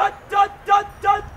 dun, dun, dun, dun.